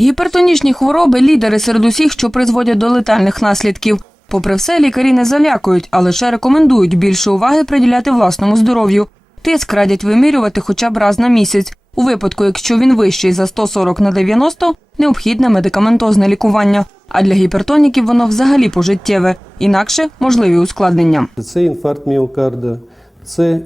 Гіпертонічні хвороби лідери серед усіх, що призводять до летальних наслідків. Попри все, лікарі не залякують, а лише рекомендують більше уваги приділяти власному здоров'ю. Тиск радять вимірювати хоча б раз на місяць. У випадку, якщо він вищий за 140 на 90, необхідне медикаментозне лікування. А для гіпертоніків воно взагалі пожиттєве, інакше можливі ускладнення. Це інфаркт міокарда, це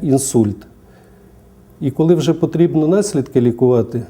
інсульт. І коли вже потрібно наслідки лікувати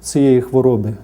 цієї хвороби,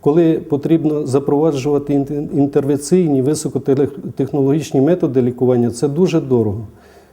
коли потрібно запроваджувати інтервенційні високотехнологічні методи лікування, це дуже дорого.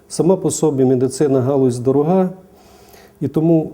Сама по собі медицина галузь дорога, і тому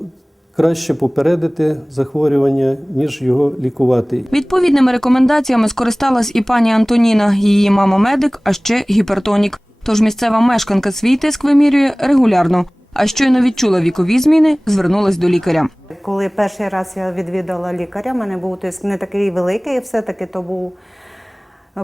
краще попередити захворювання, ніж його лікувати. Відповідними рекомендаціями скористалась і пані Антоніна, її мама медик, а ще гіпертонік. Тож місцева мешканка свій тиск вимірює регулярно. А щойно відчула вікові зміни, звернулась до лікаря. Коли перший раз я відвідала лікаря, мене був тиск не такий великий, все-таки то був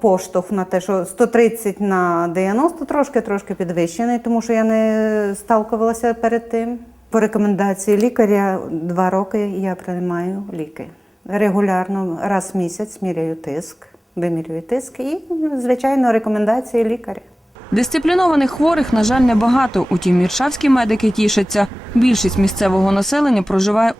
поштовх на те, що 130 на 90 трошки трошки підвищений, тому що я не сталкувалася перед тим. По рекомендації лікаря два роки я приймаю ліки. Регулярно, раз в місяць міряю тиск, вимірюю тиск і, звичайно, рекомендації лікаря. Дисциплінованих хворих, на жаль, небагато. Утім, міршавські медики тішаться. Більшість місцевого населення проживає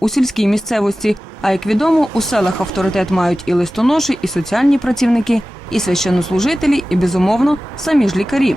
у сільській місцевості. А як відомо, у селах авторитет мають і листоноші, і соціальні працівники, і священнослужителі, і безумовно самі ж лікарі.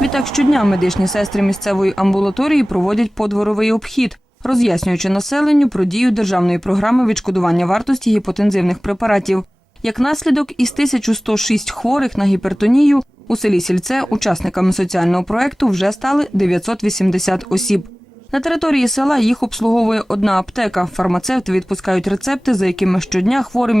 Відтак щодня медичні сестри місцевої амбулаторії проводять подворовий обхід, роз'яснюючи населенню про дію державної програми відшкодування вартості гіпотензивних препаратів. Як наслідок, із 1106 хворих на гіпертонію у селі Сільце учасниками соціального проекту вже стали 980 осіб. На території села їх обслуговує одна аптека. Фармацевти відпускають рецепти, за якими щодня хворим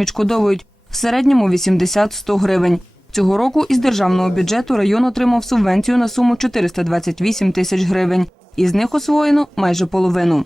відшкодовують в середньому 80-100 гривень. Цього року із державного бюджету район отримав субвенцію на суму 428 тисяч гривень. Із них освоєно майже половину.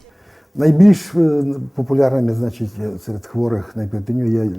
Найбільш е, популярними, значить, серед хворих на гіпертонію є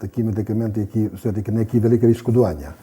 такі медикаменти, які все-таки на які велике відшкодування.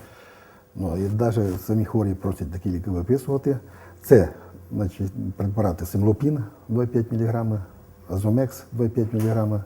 Ну, і навіть самі хворі просять такі ліки виписувати. Це значить, препарати Симлопін 2,5 мг, Азомекс 2,5 мг,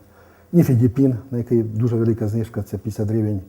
Ніфідіпін, на який дуже велика знижка, це 50 гривень.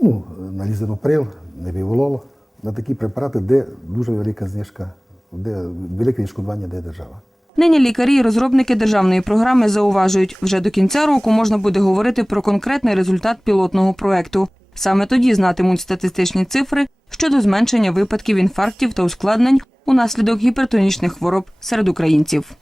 Ну, на лізиноприл, невіволол, на такі препарати, де дуже велика знижка, де велике відшкодування де держава. Нині лікарі і розробники державної програми зауважують, вже до кінця року можна буде говорити про конкретний результат пілотного проекту. Саме тоді знатимуть статистичні цифри щодо зменшення випадків інфарктів та ускладнень унаслідок гіпертонічних хвороб серед українців.